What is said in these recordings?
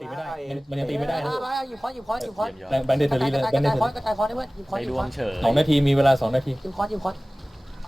ตีไม่ได้ มันยังตีไม่ได้นะมาหยิบค้อนหยิบค้อนหยิบค้อนแบงแบงเดทเทอรี่เลยแบงเดทเทอรี่กระจายค้อนให้เพื่อนหยิบค้อนไม่หยิบร่วค้องนเฉยสองนาทีมีเวลาสองนาทีหยิบค้อนหยิบค้อน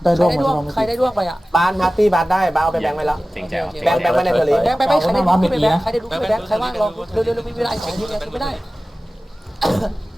ได้ใครร่วงได้มาร่วงใครได้ร่วงไปอะบาสมาร์ตี้บาสได้บาสเอาไปแบงค์ไว้แล้วเจ๋งแจ๋วแบงค์แบงค์ไว้ในเทอรี่แบงค์ไปไปใครได้ร่วงขึ้นไปแบงค์ใครได้ร่วงขึ้นไปแบงค์ใครว่างรอเร็วเร็วเร็วมีเวลาอีกสองทีเนี่ยไม่ได้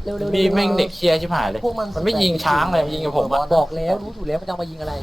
เร็วเร็วมีแม่งเด็กเชียร์ชิบหายเลยพวกมันมันไม่ยิงช้างเลยมันยิงกับผมอะบอกแล้วรู้อยู่แล้วมันจะมายิงอะไร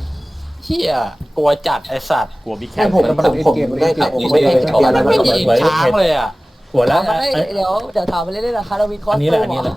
เชี่ยกลัวจัดไอสัตว์กลัวบิ๊กแคให้มผมผมผมได้ผมไม่ได้เกียร์แล้วไม่ก็ยิงช้างเลยอะหัวแล้วมันได้เดี๋ยวเดี๋ยวถามไปเรื่อยๆราคาเราวินคอสอันนี้แหละอันนี้แหละ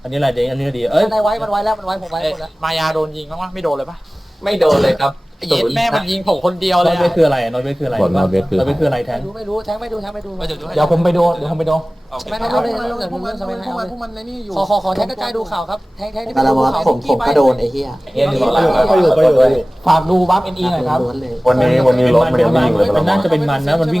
อันนี้แหละเด็กอันนี้ดีเอ้ยในไว้มันไว้แล้วมันไว้ผมไว้เอ้ยหมดแล้วมายาโดนยิงบ้างวะไม่โดนเลยปะไม่โดนเลยครับ ไอ้เหี้ย็ดแม่มันยิงผมคนเดียวนเลอยตเวอะสคืออะไรนอตเวสคืออะไรกด Northwest คือ นอตเวสคืออะไรแทน ไม่รู้ไม่รู้แทงไม่ดูแทงไม่ดูเดี๋ยวผมไปดูเดี๋ยวผมไปดูสมัยนั้นเอาเลยเรื่องเรื่องเรื่องสมัยนั้นเอาเลยพวกมันในนี่อยู่ขอขอขอแทงใกล้ๆดูข่าวครับแทงแทงที่แต่ละมอสผมผมก็โดนไอ้เหี้ยเอ็นรอหลังก็อยู่ก็อยู่ก็อยู่ฝากดูบัฟเอ็นอีหน่อยครับ ล้วนเลยวันนี้วันนี้รถมันยังไม่ยิงเลยมันน่าจะเป็นมันนะ มันวิ่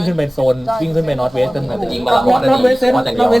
งขึ้นไปโซน วิ่งขึ้นไปนอตเวสกันหมดยิงมาละมอสนอตเวสเซนนอตเว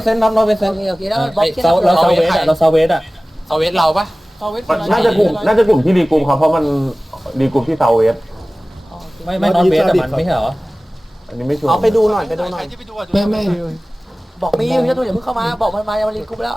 สเซนโอเคโอเคแล้วบล็อกเซาเราเซาเวสอะเราเซาเวสอะเอาเวสเราปะมันน่าจะกลุ่มน่าจะกลุ่มที่ดีกลุ่มครับเพราะมัน ดีกลุ่มที่เซาเวสไม่ไม่นอตเวสแต่มันไม่ใช่เหรออันนี้ไม่ชัวร์เอาไปดูหน่อยไปดูหน่อยแม่แม่บอกมีอยู่จะตัวอย่าเพิ่งเข้ามา บอกมันมาอย่ามาลีกรุ๊ปแล้ว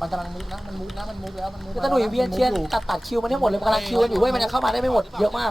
มันกำลังมุดนะ มันมุดนะ มันมุดแล้ว มันมุดคือตะหนุ่ยเวียนเทียนตัดตัดคิวมันให้หมดเลยกำลังคิวกันอยู่เว้ย มันยังเข้ามาได้ไม่หมด เยอะมาก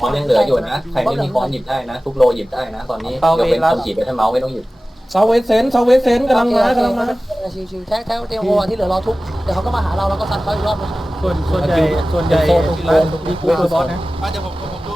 มอสยังเหลืออยู่นะ ใครไม่มีคอนหยิบได้นะ ทุกโลหยิบได้นะ ตอนนี้ยกเป็นคนหยิบไปถ้าเมาส์ไม่ต้องหยิบเซาเวสเซนเซาเวสเซนกำลังมากำลังมาชิวชิวแท็กแท็กเตรียมโวที่เหลือรอทุก เดี๋ยวเขาก็มาหาเราแล้วก็ซัดเขาอีกรอบนึง ส่วนส่วนใหญ่ส่วนใหญ่โซนตรงโซนดีกูคือบอสนะ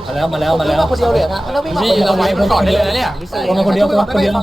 มาแล้วมาแล้วมาแล้วคนเดียวเหลือนะมันต้องวิ่งมาพี่เราไว้ผมก่อนได้เลยนะเนี่ยคนมาคนเดียวคนเดียว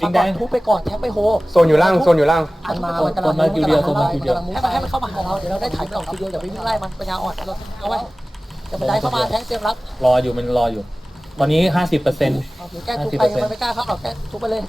ปิงแดงทุบไปก่อนแท็กไปโฮโซนอยู่ล่างโซนอยู่ล่างอันมาให้มันให้มันเข้ามาหาเราเดี๋ยวเราได้ถ่ายกล่องทีเดียวอย่าไปวิ่งไล่มันปัญญาอ่อนเราเอาไว้เดี๋ยวมันได้เข้ามาแท็กเตรียมรับรออยู่มันรออยู่ ตอนนี้ห้าสิบเปอร์เซ็นต์แก้ทุบไปมันไม่กล้าเข้าหรอกแก้ทุบไปเลย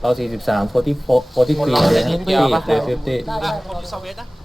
เราสี่สิบสามโฟร์ที่โฟร์ที่ฟรีเลยนะที่เดฟิฟตี้ได้ได้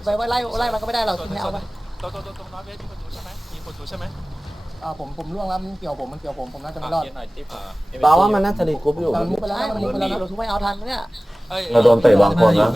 ไปไว้ไล่ไล่มันก็ไม่ได้เราทีนี้เอาไปอ่าผมผมล่วงแล้วมันเกี่ยวผมมันเกี่ยวผมผมน่าจะไม่รอดบาสว่ามันน่าจะดีกรุ๊ปอยู่มันมุกไปแล้วมันมุกไปแล้วนะเราทุบไม่เอาทันเนี่ยเราโดนเตะบางคนนะ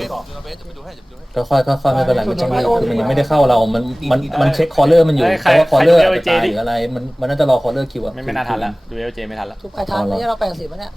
ก็ค่อยค่อยไม่เป็นไรมันยังคือมันยังไม่ได้เข้าเรา มันมันมันเช็คคอร์เลอร์มันอยู่เพราะว่าคอร์เลอร์ตายหรืออะไรมันมันน่าจะรอคอร์เลอร์คิวอะไม่ไม่น่าทันละดูเอลเจไม่ทันละทุบใครทันนี่เราแปดสิบแล้วเนี่ย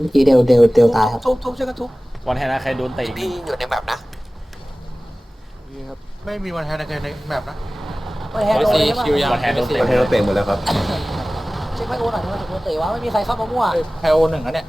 เมื่อกี้เดลเดลเดลตายครับ ทุบทุบช่วยกันทุบวันแฮนะใครโดนเตะพี่อยู่ในแบบนะไม่มีวันแทนในแบบนะไม่แฮนด์โดนซีใช่คิวปะยังวันแฮนโดนเตะประเทศเราเตะหมดแล้วครับเช็คไม่โอนหน่อยนะผมเตะว่าไม่มีใครเข้ามามั่วไพโอหนึ่งแล้วเนี่ย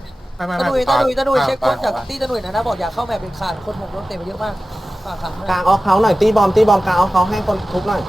ตะนุยตะนุยตะนุยเช็คคนจากที่ตะนุยนะนะบอกอยากเข้าแมปเป็นขาดคนผมโดนเตะไปเยอะมากฝากขังกลางออฟเขาหน่อยตีบอมตีบอมกลางออฟเขาให้คนทุบหน่อย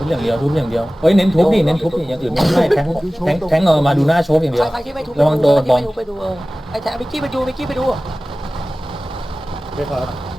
ทุบอย่างเดียวทุบอย่างเดียวเฮ้ยเน้นทุบดิเน้นทุบดิอย่างอื่นไม่ใช่แทงแทงแทงเอามาดูหน้าโชว์อย่างเดีใคยรวใครที่ไม่ทุบระวังโดนบอล ไปดูเออไอ้แทมิกกี้ไปดูมิกกี้ไปดู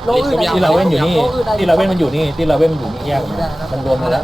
โลอื่นที่เราเว้นอยู่นี่ ที่เราเว้นมันอยู่นี่ที่เราเว้นมันอยู่นี่แยกมันมันรวมกันแล้ว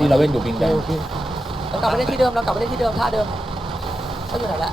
ที่เราเว้นอยู่บิงแดงเรากลับไปเล่นที่เดิมเรากลับไปเล่นที่เดิมท่าเดิมเขาอยู่ไหนละ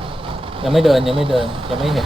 ยังไม่เดินยังไม่เดินยังไม่เห็น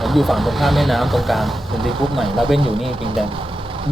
ผมอยู่ฝั่งตรงข้ามแม่น้ำตรงกลางเป็นดีกรุ๊ปใหม่เราเว้นอยู่นี่บิงแดง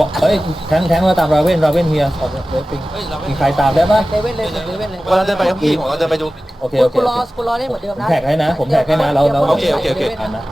บอกเฮ้ยแทงแทงมาตามราเว้นราเว้นเฮียออกเวปิงมีใครตามได้ปะเดวินเลยเดวินเลยเราจะไปกับพี่ผมเราจะไปดู โอเคโอเคกูรโออเคกูรอเล่นเหมือนเดิมผมนะแท็กให้นะ ผมแท็กให้นะเราเราโอเคโอเคโอเคอ่านนะ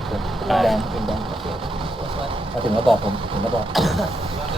บิงแดงบิงแดงมาถึงแล้วบอกผมถึงแล้วบอก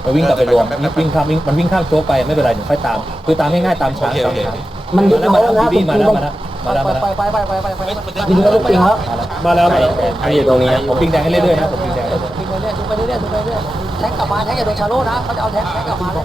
ไปวิ่งกลับไปรวมวิ่งข้ามวิ่งมันวิ่งข้ามโชว์ไปไม่เป็นไรเดี๋ยวค่อยตาม คือตามง่ายๆตามช้างตามช้างมันมาแล้วมาแล้วพี่มาแล้วมาแล้ว มาแล้วมาแล้วไปไปไปไปไปไปยิงแล้วลูกปิงแล้วมาแล้วมาแล้วอันนี้อยู่ตรงนี้ผมปิงแดงให้เรื่อยๆนะผมปิงแดงทุบไปเรื่อยทุบไปเรื่อยทุบไปเรื่อยแท็กกลับมาแท็กอย่าโดนชาโล่นะเขาจะเอาแท็กแท็กกลับมาเลย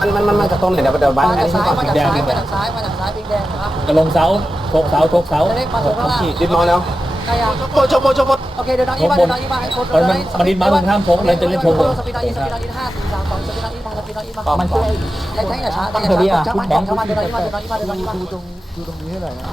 มันมันมันมาจากตรงไหนเดี๋ยวเดี๋ยวบ้านมาอันจากนี้ซ้ายก่อนมาจากซ้ายมาจากซ้ายมาจากซ้ายปิงแดงนะจะลงเสาโชกเสาโชกเสาเล็กมาถึงข้างล่างดิดมอแล้วได้ยังโมชมโมชมโอเคเดี๋ยวน้องอีมาเดี๋ยวน้องอีมาให้คนมันมันมันดินมามึงห้ามโชกเลยจะเล่นโชกสปีดน้องอีสปีดน้องอีห้าสี่สามสองสปีดน้องอีมาสปีดน้องอีมามันช่วยแท็กแท็กอย่าช้าแท็กอย่าช้าช่างมันช่างมันเดี๋ยวน้องอีมาเดี๋ยวน้องอีมาเดี๋ยวน้องอีมาดูตรง ดูตรงนี้ให้หน่อยนะ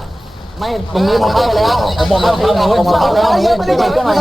ไม่ตรงนี้ผมเข้าไปแล้วผมมองข้างโน้นผมเข้าไปแล้วนี่ไม่ได้ยิงก็ไหน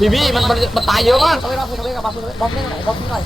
พี่พี่มันมันมันตายเยอะมากทำไมเราทำไมกลับมาคุณบอมเล่นไหนบอมที่หน่อย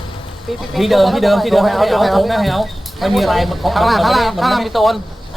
ที่เดิมที่เดิมที่เดิมให้เอาโชกให้เอาไม่มีอะไรมันเขาข้างล่างข้างล่างข้างล่างมันมีโซน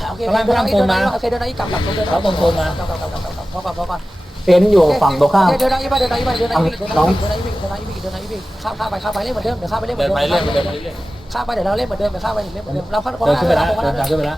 โอเคเดินอีโอเคเดินอีกลับกลับเดินกลับกลับกลับกลับกลับกลับกลับพอก่อนพอก่อนเฟนอยู่ฝั่งตรงข้ามเดินอีมาเดินอีมาเดินอีเดินอีเดินอีเดินอีเดินอีเดินอีข้ามข้ามไปข้ามไปเล่นเหมือนเดิมเดี๋ยวข้ามไปเล่นเหมืเดิอนนไปเดิมเรื่อยเดินไปเรื่อยข้ามไปเดี๋ยวเราเล่นเหมือนเดิมเดี๋ยวข้ามไปเล่นเหมือนเดิมเราขั้นคนเดินขึ้นไปละแล้วเดินตามขึ้นไปแล้ว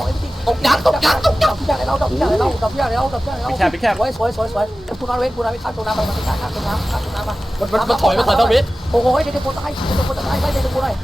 สองเอ็มซีตกยักตกยักตกยักษ์ดอกที่ใหญ่เราดอกที่ใหญ่เราดอกที่ใหญ่เราดอกที่ใหญ่เราพี่แคบพี่แคบสวยสวยสวยสวยคุณนอนเว้นคุณนอนเว้นข้ามตรงน้ำไปมาข้ามตรงน้ำข้ามตรงน้ำมามันมันมันถอยมันถอยเท่าเวทโอ้โหเดี๋ยวเดี๋ยวโคตรตายเดี๋ยวโคตรตายไม่เดี๋ยวโคตรตาย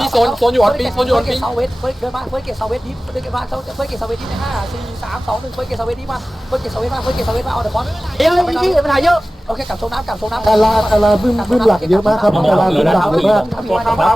มีโซนโซนอยู่อะมีโซนอยู่อะเกตเซาเวสเดินมาเฟิร์สเกตเซาเวสดิฟเดินมาเฟิร์สเกตเซาเวสดิฟในห้าสี่สามสองหนึ่งเฟิร์สเกตเซาเวสดิฟมาเฟิร์สเกตเซาเวสมาเฟิร์สเกตเซาเวสมาเอาเดี๋ยวบอลเอ้ยพี่ปัญหาเยอะโอเคกลับโซนน้ำกลับโซนน้ำกาลากาลาบึ้มบึ้มหลักเยอะมากครับกาลาบึ้มหลักเยอะมาก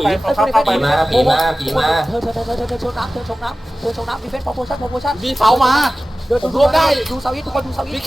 ผีมาผีมาผีมาเธอเธอเธอเธอเธอโซนน้ำเธอโซนน้ำเธอโซนน้ำดีเฟนส์พอโพชั่นพอโพชั่นมีเสามาเดินดูได้ดูเซาอิททุกคนดูเซาอิท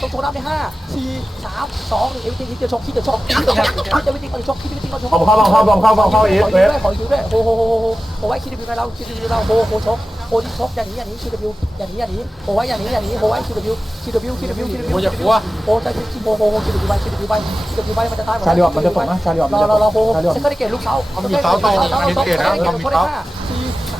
ตรงโซนน้ำในห้าสี่สามสองหนึ่งเอวิตี้ที่จะชกที่จะชกที่จะชกที่จะวิตี้จะชกที่วิตี้จะชกบอมเข้าบอมเข้าบอมเข้าบอมเข้าอีขสอเวยืสด้วยขอยืด้วยโฮโฮโฮโฮโฮโฮไว้คิดดูเราคิดดูเราโฮโฮชก โฮที่ชกอย่างนี้อย่างนี้คิดดูอย่างนี้อย่างนี้โฮไว้อย่างนี้อย่างนี้โฮไว้คิดดูคิดดูคิดดูคิดดูโอ้ยอย่ากลัวโฮใช้คิดโฮโฮโฮคิดดูไปคิดดูไปคิดดูไปมันจะตายชาลีออกมันจะตกนะชาลีออกรมันอจะรตอกรอโฮชาลีออกเซคันด์เกตลูกเสาสี่สามสองเซคันด์เกตต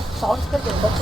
กเซคันด์เกตตก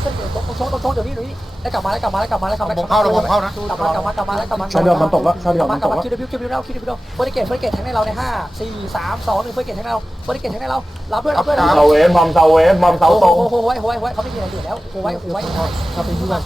ชกตกชกเดี๋ยวนี้เดี๋ยวนี้แล้วกลับมาแล้วกลับมาแล้วกลับมาแล้วกลับมากลับมากลับมากลับมาแล้วกลับมาชาลีออกมันตกแล้วชาลีออกมามันกตลับกมาแล้วคิดดูคิดดูเราคิดดูเราเฟิร์สเกตเฟิร์สเกตแทงในเราในห้าสี่สามสองหนึ่งเฟิร์สเกตแทงในเราเฟิร์สเกตแทงในเรารับด้วยรับด้วยเซาเวสบอมเซาเวสบอมเซาตรงโอ้โหโอ้โหโอ้โหเขาไม่มีอะไรเหลือแล้วโอ้โหโอ้โหโอ้โหเราเป็นเพื่อน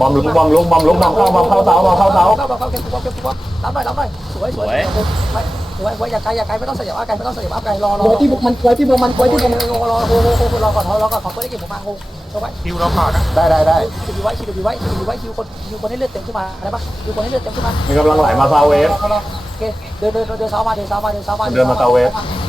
บอมลุกบอมลุกบอมลุกบอมเข้าบอมเข้าเสาบอมเข้าเสาเข้าเข้าเข้าเข้าเข้าเข้ารับหน่อยรับหน่อยสวยสวย ไปสวยสวยอย่าไกลอย่าไกลไม่ต้องเสียบไกลไม่ต้องเสียบไกลรอรอไว้ที่บุกมันไว้ที่บุกมันไว้ไว้ที่ที่ผบุมกรอรอโอ้โหรอก่อนรอก่อนขอเพื่อนได้เก็บผมมาโอ้ เอาไว้คิวเราขาดนะได้ได้ได้คิวไว้คิวไว้คิวไว้คิวคนคิวคนให้เลือดเต็มขึ้นมาอะไรปะคิวคนให้เลือดเต็มขึ้นมามีกำลังไหลมาเซาเวสโอเคเดินเดินเดินเสามาเดินเสามาเดินเสามา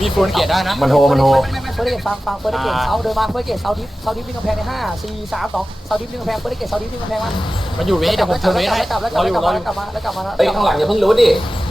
มีฟูนเกียร์ได้นะมันโทรมันโทรเฟิร์สเกตฟังฟังเฟิร์สเกตเสาเดินมาเฟิร์สเกตเสาดิฟเสาดิฟวิ่งกำแพงในห้าสี่สามสองเสาดิฟวิ่งกำแพงเฟิร์สเกตเสาดิฟวิ่งกำแพงมามันอยู่เวทเดี๋ยวผมเทิร์นเวทให้กลับแล้วกรลัอบอยู่แล้วรกอลับอยู่แล้วกลับมาแล้วกลับมาเฮ้ยข้างหลังอย่าเพิ่งรู้ดิ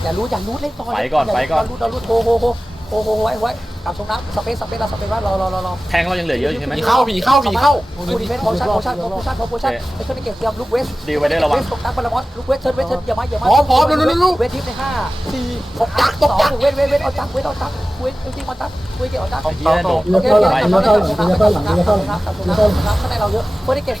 อย่ารู้อย่ารู้เล่นต่อไปก่อนไปก่อนรู้รู้รู้โอ้โหโอ้โหไว้ไว้กลับตรงน้ำสเปซสเปซเราสเปซว่ารอรอรอรอแทงเรายังเหลือเยอะอยู่ใช่ไหม ผีเข้าผีเข้าผีเข้าคูดีเฟนโพชั่นโพชั่นโพชั่นโพชั่นไอ้คนนี้เก็บเตรียมลูกเวสดีไว้ได้ระวังตกน้ำบอลมอสลูกเวสเทิร์นเวสเทิร์นอย่ามาอย่ามาพร้อมพร้อมลุลุลุเวสทิปในห้าสี่ตกจักตกจักเวสเวสเวสเอาจักเวสเอาจักเวสจริงเอาจักเวสเก็บเอาจักไอ้เหี้ยโดดโอเคโอเคกลับเข้าหลังกลับเข้าหลังกลับเข้าหลังกลับเข้าหลังกลับเข้าหลังข้างในเราเยอะเฟิร์สเกตเ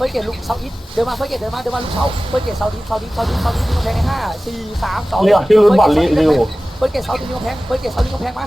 ฟิร์สเกตลูกเซาอิทเดินมาเฟิร์สเกตเดินมาเดินมาลูกเซาเฟิร์สเกตเซาดิฟเซาดิฟเซาดิฟเซาดิฟที่กำแพงในห้าสี่สามสองเรียกชื่อรุ่นบอลลีริวเฟิร์สเกตเซาดิฟที่กำแพงเฟิร์สเกตเซาดิฟที่กำแพงมา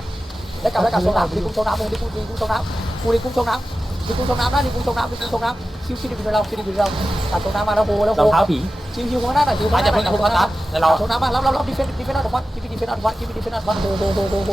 แล้กลับแล้กลับโซน้ำดีกุ้งโซนน้ำดีกุ้งดีกุ้งโซน้ำกูดีกุ้งโซน้ำดีกุ้งโซน้ำนะดีกุ้งโซน้ำดีกุ้งโซน้ำคิวคิวดีเป็นเราคิวดีเป็นเราตัดโซน้ำมาแล้วโหแล้วโหรองเท้าผีคิวคิวข้างหน้าหน่อยคิวข้างหน้าหเพิ่งน่อยทุบมาตัดในเราโซน้ำมารับรับรับดีเฟนดีเฟนอัลวันดีเฟนอัลวันดีเฟนอัลวันโหโหโหโหโห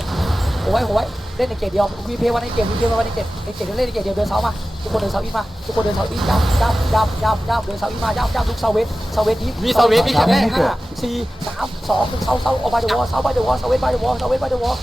โอ้ยโอ้ยเล่นในเกมเดียววีเพย์วันในเกมวีเพย์วันในเกมในเกมเล่นในเกมเดียวเดินเสามาทุกคนเดินเสาอีมาทุกคนเดินเสาอีย่ำย่ำย่ำย่ำย่ำเดินเสาอีมาย่ำย่ำลูกเสาเวทเสาเวทอีมีเสาเวทมีแค่ห้าสี่สามสองเสาเสาออกไปเดอะวอลเสาไปเดอะวอลเสาเวทไปเดอะวอลเสาเวทไปเดอะวอล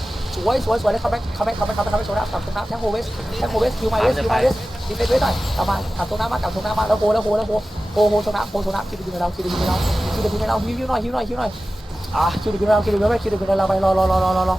สวยสวยสวยเลยคัมแบ็คคัมแบ็คคัมแบ็คคัมแบ็คคัมแบ็คโซนน้ำกลับตรงน้ำแทงโฮเวสแทงโฮเวสคิวไมเวสคิวไมเวสดีเฟนเวสหน่อยกลับมากลับตรงน้ำมากลับตรงน้ำมาแล้วโฮแล้วโฮแล้วโฮโฮโฮโซนน้ำโฮโซนน้ำคิวดีเป็นเราคิวดีเป็นเราคิวดีเป็นเราฮิวฮิวหน่อยฮิวหน่อยฮิวหน่อยอะคิวดีเป็นเราคิวดีเป็นเราคิวดีเป็นเราไปรอรอรอรอรอรอ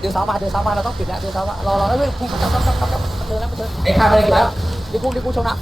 เดินเสามาเดินเสามาเราต้องปิดแล้วเดินเสามารอรอแล้วเว้ยพุ่งกลับกลับกลับกลับเดินแล้วเดินไอ้ข้าไม่ได้กินแล้วดิกูดิกูชนะ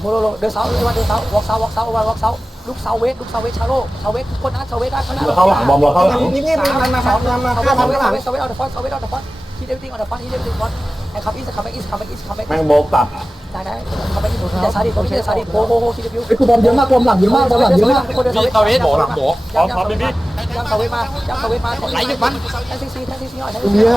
โมโลโลเดินเสาเดินเดินเสาวอล์กเสาวอล์กเสาวอล์กเสา ลูกเสาเวทลูกเสาเวทชาโลเสาเวททุกคนนะเสาเวทได้ข้างหน้าเราเข้าหลังบอมเราเข้าหลังนี่นี่มันมาครับมามาเสาข้าเวมทข้างหลังเสาเวทเอาเดอะฟอนเสาเวทเอาเดอะฟอนฮิตเอฟติ้งเอาเดอะฟอนฮิตเอฟติ้งฟอนไอ้คัมอีสคัมแบ็กอีสคัมแบ็กอีสคัมแบ็กแม่งโบกตัดได้ได้คัมแบ็กอีสจะซาดิโคจะซาดิโฮโฮโฮคิดดิวไอ้กูบอมเยอะมากบอมหลังเยอะมากบอมหลังเยอะมากมีเสาเวทโบหลังโบพร้อมพร้อมพี่พี่ยังเสาเวทมายังเสาเวทมาไหลหยุดมันแทนซีซีแทนซีซีหน่อยตรงนี้ค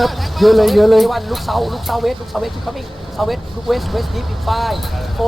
รับเยอะเลยเยอะเลยวันลูกเสาลูกเสาเวสลูกเสาเวสที่ coming เสาเวสลูกเวสเวสดีฟอีกไฟโฟ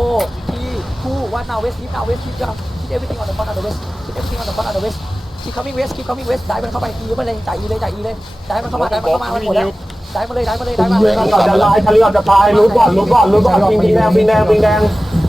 ที ทูวันนาเวสดีฟนาเวสดีฟยังคิด everything on the front of the west คิด everything on the front of the west keep coming west keep coming west ได้มันเข้าไปอีมันเลยจ่ายอีเลยจ่ายอีเลยได้มันเข้ามาได้มันเข้ามามันหมดแล้วได้มาเลยได้มาเลยได้มาเลยก่อนจะลายชาลีออกจะตายรูดบอดรูดบอดรูดบอดปิงปิงแดงปิงแดงปิงแดง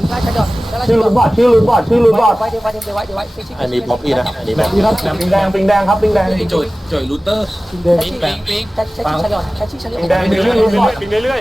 ได้ใช่ดอกได้ชื่อรูบอดชื่อรูดบอดชื่อรูดบอดไว้เดี๋ยวไว้เดี๋ยวไว้เดี๋ยวไว้อันนี้ป๊อปปี้นะอันนี้แบบนี่ครับปิงแดงปิงแดงครับปิงแดงไอ้โจยโจยรูเตอร์จริงเด้ปิงปิงปิงแค่แค่ชิชาลีแค่ชิชาลีปิงแดงชื่อรูดบอดปิงเรื่อย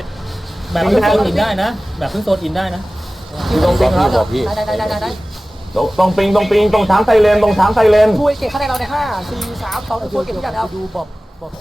แบบเพิ่งโซนอินได้นะแบบเพิ่งโซนอินได้นะ ได้ได้ได้ได้ได้ตรงปิงตรงปิงตรงช้างไซเรนตรงช้างไซเรนช่วยเก็บคะแนนเราในห้าสี่สามสองช่วยเก็บทุกอย่างแล้วดูบอกบอก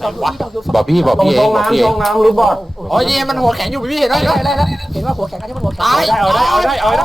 บอกพี่บอกตรงพี่เอตรงงบอกพี่เอน้ำตรงน้ำรูดบอดอ๋อเย่มันหัวแข็งอยู่พี่เห็นไหมได้ได้ได้เห็นว่าหัวแข็งที่มันหัวแข็งตายเอาได้เอาได้เอาได้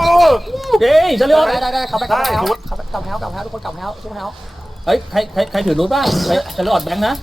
เฮ้ยชาลีออนได้ได้ได้ขับไปขับไปขับไปกลับแล้วกลับแล้วทุกคนกลับแล้วช่วยแล้วเฮ้ยใครใครใครถือรูทบ้างชาลีออนแบงค์นะ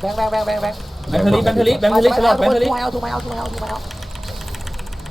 แบงแบงแบงแบงแบงแบงค์เทอรี่แบงค์เทอรี่แบงค์เทอรี่ชาลีออนแบงค์เทอรี่เอาถูกไหมเอาถูกไหมเอาถูกไหม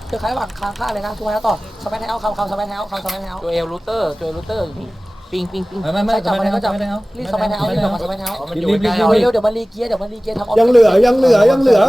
เอาเจอใครหวังค้างค่าเลยนะทุกคนแล้วต่อสมัยแถวเขาเขาสมัยแถวเขาสมัยแถว ตัวเอลรูเตอร์ตัวเอลรูเตอร์อยู่นี่ ปิงปิงปิงไม่ไม่ไม่ใครจับไม่มาได้ได้เขาก็จัจับบไม่ได้เขารีบสมัยแถวรีบกลับมาสมัยแถวรีบรีบรีบเร็วรีบเร็วเดี๋ยวมันรีเกียร์เดี๋ยวมันรีเกียร์ทำยังเหลือยังเหลือยังเหลือ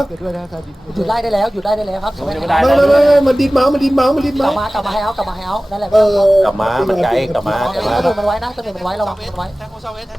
หยุดไล่ได้แล้วหยุดไล่ได้แล้วครับสมัยแถวไม่ไม่ไม่มันดิดเมาส์มันดิดเมาส์มันดิดกลัเมาบส์มากลับมาให้เอากลับมาให้เอานั่นแหละเออกลับมามันไกลกลับมาเอากลับมากระโดดมันไว้นะกระโดดมันไว้ระวังมันไว้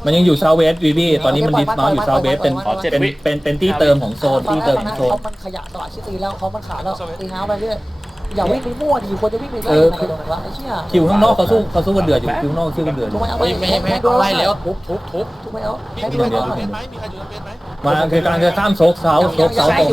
มันยังอยู่เซาเวสวีบี้ตอนนี้มันดิสมาอยู่เซาเวสเป็นเป็นเป็นเป็นที่เติมของโซนที่เติมของโซนเขามันขยะตลาดชิตีแล้วเขามันขาดแล้วตีเท้าไปเรื่อย อย่าวิ่งไปมั่วดิควรจะวิ่งไปไล่ไปตรงนั้นวะไอ้เชี่ยคิวข้างนอกเขาสู้เขาสู้กันเดือดอยู่คิวข้างนอกสู้กันเดือดอถูยู่กไหมเอาไม่ไม่ไม่ต้องไล่แล้วทุบทุบทุบถูกไหมเอาแค่ด้วยหน่อยมาคือกำลังจะข้ามโชกเสาโชกเสาตรง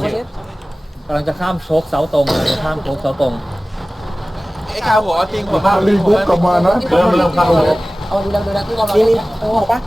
กำลังจะข้ามโชกเสาตรงข้ามโชกเสาตรงไอ้ข้าวหัวจริงหัวรีบุ๊กกลับมานะเริ่มเริ่มเข้าเลยเอาดูแลดูแลที่บอลเราโอ้ปะ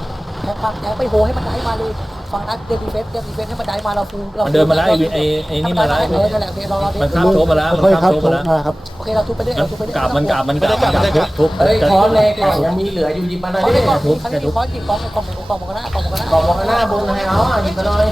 แทงปังแทงไปโหให้มันได้มาเลย ฟังนัดเดบีเฟสเดบีเฟสให้มันได้มาเราฟูมันเดินมาแล้วไอ้ไอ้ไอ้นี่มาแล้วเออนั่นแหละโอเคเราเรามันข้ามโชกมาแล้วมันค่อยข้ามครับโชกผมามแล้วครับโอเคเราทุบไปเรื่อยมันเราทุบไปเรื่อยกาบมันกาบมันกาบมันกาบทุบทุบเฮ้ยคอนเลยกล่องยังมีเหลืออยู่หยิบมาหน่อยเขาดิได้กล่องนี้เขาได้มีคอนหยิบกล่องในกล่องในกล่องมันก็น่ากล่องมันก็น่ากล่องมองหน้าบนให้เอาอะหยิบมาหน่อย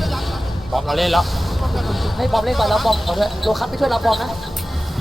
บอมเราเล่นแล้วให้บอมเล่นก่อนแล้วบอมก่อนด้วยโดคับไปช่วยรับบอมนะ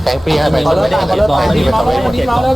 แทงปีให้ไปมันไม่ได้เก็บบอลมันไม่ได้เก็บบอลมันเก็บบอลเอ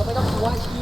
อไม่ต้องกลัวชิ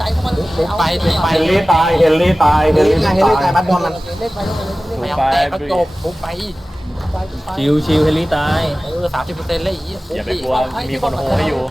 วชิวให้มันได้เข้ามาเลยเอาไปไปเฮนรี่ตาย เฮนรี่ตาย เฮเฮนลี่รี่ตายเฮลี่ตายบัดบอลมันเล่นไปเล่นไปเล่นไม่ไปเอาแตกก็จบทุบไปไปไปชิวชิวเฮลี่ตายเออสามสิบเปอร์เซ็นต์เลยอีอย่าไปกลัวมีคนโหให้อยู่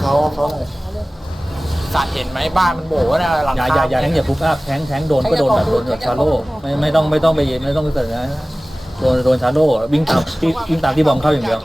เขาเขาเลยสัตว์เห็นไหมบ้านมันโบนะหลังอย่าคาอย่าอย่าแทงอย่าพุกอัพแทงแทงโดนก็โดนแบบโดนแบบชาโลไม่ไม่ต้องไม่ต้องไปไม่ต้องไปเสิร์ฟนะโดนโดนชาโลวิ่งตามที่วิ่งตามที่บอมเข้าอย่างเดียว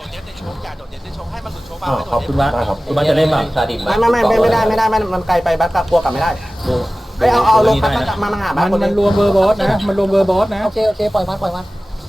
อ้าวครับคุณว่าได้ครับ คุณว่าจะเล่นแบบซาดิสไม่ไม่ไม่ไม่ได้ไม่ได้ไม่มันไกลไปบัดกลัวกลับไม่ได้ดูเฮ้ยเอาเอาลงได้มานะมามาหาบัดมันมันรวมเบอร์บอสนะมันรวมเบอร์บอสนะ โอเคโอเคปล่อยมันปล่อยมัน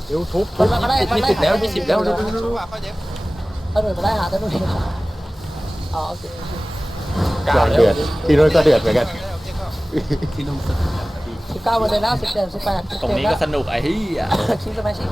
เดี๋ยวทุบปล่อยมันก็ได้มีสิบแล้วมีสิบแล้วเร็วตะหนุ่ยมาได้หาตะหนุ่ยอ๋อโอเคกล่าวเดือดทีโรก็เดือดเหมือนกันสิ บเก้าเปอร์เซ็นต์แล้วสิบเจ็ดสิบแปดตรงนี้ก็สนุกไอ้เหี้ยชิงสมาชิก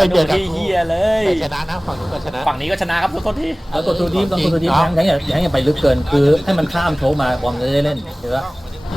สนุกที่เหี้ยเลยชนะนะฝั่งนู้นก็ชนะ ฝั่งนี้ก็ชนะครับทุกคนที่แล้วกดตัวดีต้องกดตัวดีแทงแทงอย่าแทงอย่าไปลึกเกิน คือให้มันข้ามโชว์มาบอมจะได้เล่นเห็นปะ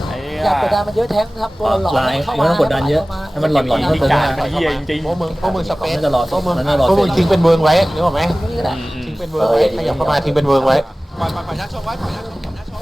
ไอ้เหี้ยอยากกดดันมันเยอะแท้งครับตัวหลอนลายไม่ต้องกดดันเยอะให้มันหลอนหลอนๆมีเพิ่มเติมการได้เป็นเหี้ยจริงพวกมึงพวกมึงสเปซมันจะรอพวกมึงมันจะรอพวกมึงทิ้งเป็นเวิร์งไว้นึกออกไหมนี่ก็ได้ๆอืมทิ้งเป็นเวิร์งไว้ขยับเข้ามาทิ้งเป็นเวิร์งไว้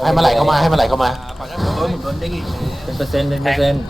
ให้มันไหลเข้ามาให้มันไหลเข้ามาเป็นเปอร์เซ็นต์เป็นเปอร์เซ็นต์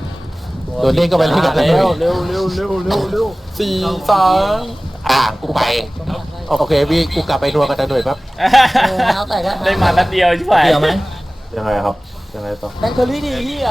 โดนเด้งก็ไปเล่นกับแล้แล้ววเร็วเร็วเร็วเร็วเร็วสี่สองอะกูไป โอเคพี่กูกลับไปนัวกับตาหน่วยแป๊บเออแล้วแต่ละได้มานัดเดียวใช่ไหมเกี่ยวไหมยังไงครับยังไงต่อแบงค์เทอรี่ดีเฮีย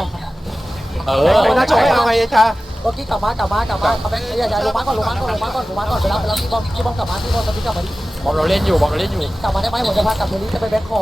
เออไม่น่าชมให้เอาไงจ้าเมื่อกี้กลับมากลับมากลับมาเอาแบงค์อย่าอย่าลงมาก่อนลงมาก่อนลงมาก่อนลงมาก่อนไปรับไปรับที่บอมที่บอมกลับมาที่บอมตอนนี้กลับมาดิบอลเราเล่นอยู่บอลเราเล่นอยู่กลับมาได้ไหมผมจะพากลับเทอรี่จะไปแบงค์คอ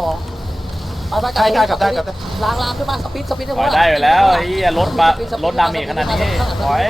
ไปไปได้ได้กลับได้กลับได้ล้างล้างขึ้นมาสปีดสปีดถอยได้อยู่แล้วไอ้เหี้ยลดบาลดดาเมจขนาดนี้ถอย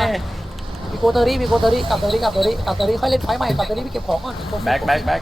มีโกเตอรี่มีโกเตอรี่กลับเตอรี่กลับเตอรี่กลับเตอรี่ค่อยเล่นไฟใหม่กลับเตอรี่ไปเก็บของก่อนแบ็คแบ็คแบ็ค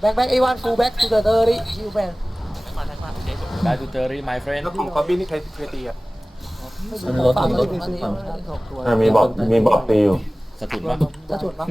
แบ็คแบ็คไอวันฟูแบ็คทูเตอรี่ฮิวแมนแบ็คทูเตอรี่ my friend แล้วกลุ่มคอบี้นี่ใครเคยตีอะมันลดมันลดอะมีบอกมีบอกตีอยู่สะทุนปะจะจุดมั้ง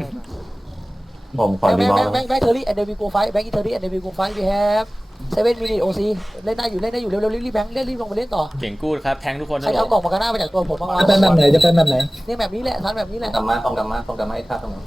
ผมขอแบดีงมอค์ลแบงค์แบงค์เทอรี่แอนเดอร์วีโกไฟแบงค์อีเทอรี่แอนเดอร์วีโกไฟวีแฮป เซเว่นมินิโอซีเล่นได้อยู่เล่นได้อยู่เร็วๆรีบแบงค์เล่นรีบลงไปเล่นต่อเก่งกูดครับแทงทุกคนใครเอากล่องมากระหน้าไปจากตัวผมบ้างวะจะเป็นแบบไหนจะเป็นแบบไหนนี่แบบนี้แหละทันแบบนี้แหละ กลับมาต้องกลับมาต้องกลับมาไอ้ท่าตรงนั้น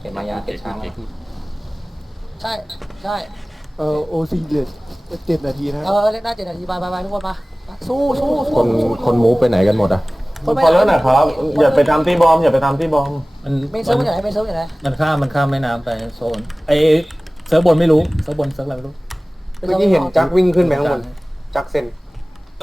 เห็นมายาเก็บช้างเก่งกูดใช่ใช่เออโอซีเหลือเจ็ดนาทีนะเออเล่นได้เจ็ดนาทีไปไปไปทุกคนมาสู้สู้สู้คนคนมูฟไปไหนกันหมดอะพอแล้วนะครับอย่าไปตามที่บอมอย่าไปตามที่บอมมันไม่เซิร์ฟอย่างไรไม่เซิร์ฟอย่างไรมันข้ามมันข้ามแม่น้ำไปโซนไอ เซิร์ฟบนไม่รู้เซิร์ฟบนเซิร์ฟอะไรไม่รู้เมื่อกี้เห็นจักวิ่งขึ้นไปข้างบนจักเซน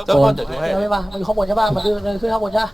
เจ้าพ่อเดี๋ยวดูให้เราไม่มามันอยู่ข้างบนใช่ป่ะมันเดินเดินขึ้นข้างบนใช่ป่ะ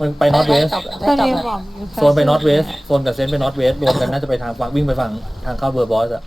มันไปนอตเวสจับจับจับโซนไปนอตเวสโซนกับเซนไปนอตเวสรวมกันน่าจะไปทางฝั่งวิ่งไปฝั่งทางเข้าเบอร์บอสอะ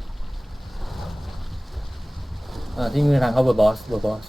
อ่าที่มีทางเข้าเบอร์บอสเบอร์บอส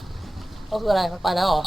ก็คืออะไรมันไปแล้วเหรอ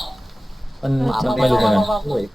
มันไม่รู้เหมือน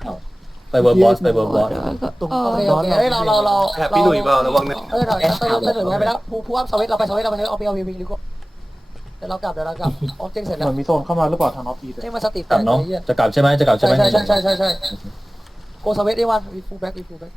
กัน ไปเบอร์บอสไปเบอร์บอสตรงโอเคโอเคเฮ้ยเราเราเราพี่ดุยเปล่าระวังนะเออเราเราเราเสนอไปแล้วผู้ผู้อัพสวิตเราไปสวิตเราไปเอาไปเอาวิงลิโก้เดี๋ยวเรากลับเดี๋ยวเรากลับออบเจกเสร็จแล้วมันมีโซนเข้ามาหรือเปล่าทางออฟฟีดนี่มันสติกลับเนาะจะกลับใช่ไหมจะกลับใช่ใช่ไหมใช่ใช่ใช่ใช่โกสวิตได้วันวีฟูแบ็กวีฟูแบ็ก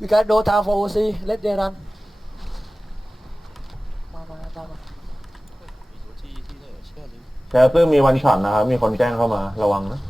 วีการโดทางโฟซีเลดเดรันมามาตามมาแคสซึ่งมีวันช็อตนะครับ มีคนแจ้งเข้ามา ระวังนะ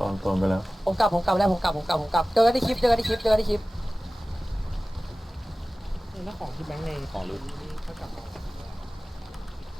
ตอนตอนไปแล้ว ผมกลับผมกลับแล้วผมกลับผมกลับผมกลับเจอกันที่คลิปเจอกันที่คลิปเจอกันที่คลิปถ้าของที่แบงค์ในของรู้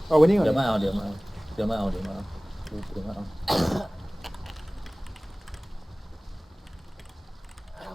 เอาไว้นี่ก่อนเดี๋ยวมาเอาเดี๋ยวมาเอาเดี๋ยวมาเอาเดี๋ยวมาเอาเดี๋ยวมาเอา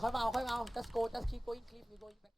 ค่อยมาเอาค่อยมาเอา just go just keep going keep going